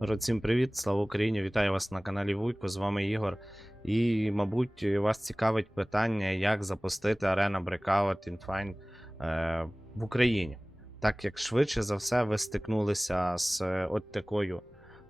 Всім привіт, слава Україні! Вітаю вас на каналі Вуйко. З вами Ігор. І, мабуть, вас цікавить питання, як запустити Arena Breakout Infine е, в Україні. Так як швидше за все ви стикнулися з е, от такою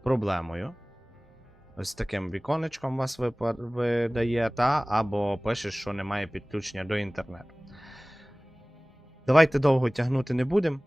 проблемою. Ось таким віконечком вас видає, та або пише, що немає підключення до інтернету. Давайте довго тягнути не будемо.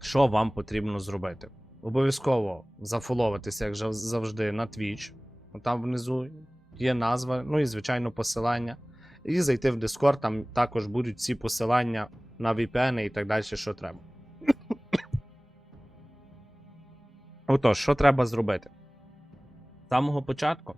Що вам потрібно зробити? Обов'язково зафоловитися, як завжди, на Twitch. Там внизу є назва, ну і, звичайно, посилання. І зайти в Discord, там також будуть всі посилання на VPN і так далі, що треба. Отож, що треба зробити? З самого початку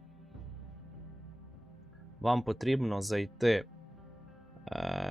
вам потрібно зайти. Е-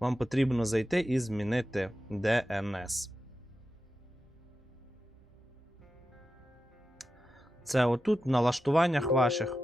вам потрібно зайти і змінити DNS. Це отут в налаштуваннях ваших.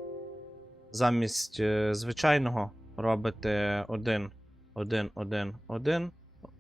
Замість е, звичайного робите 1, 1, 1, 1,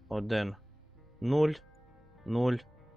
1, 0, 0,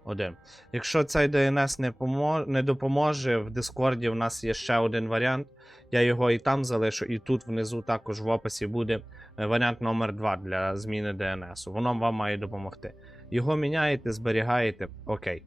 1. Якщо цей DNS не, помо... не допоможе, в Discord в нас є ще один варіант. Я його і там залишу, і тут внизу також в описі буде е, варіант номер 2 для зміни DNS. Воно вам має допомогти. Його міняєте, зберігаєте, окей.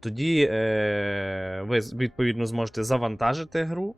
Тоді е, ви відповідно зможете завантажити гру.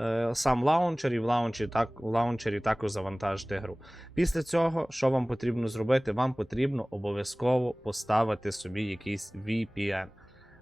Е, сам лаунчер, і в лаунчері, так, в лаунчері також завантажити гру. Після цього, що вам потрібно зробити? Вам потрібно обов'язково поставити собі якийсь VPN.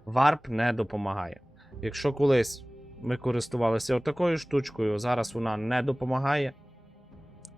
Warp не допомагає. Якщо колись ми користувалися такою штучкою, зараз вона не допомагає.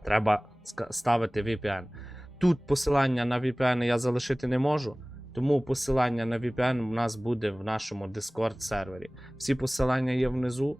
Треба ставити VPN. Тут посилання на VPN я залишити не можу, тому посилання на VPN у нас буде в нашому Discord сервері. Всі посилання є внизу.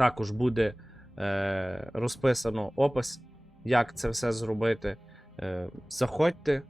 Також буде е, розписано опис, як це все зробити. Е, заходьте,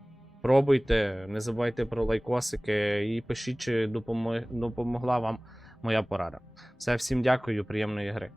пробуйте, не забувайте про лайкосики і пишіть, чи допомо- допомогла вам моя порада. Все, всім дякую, приємної гри.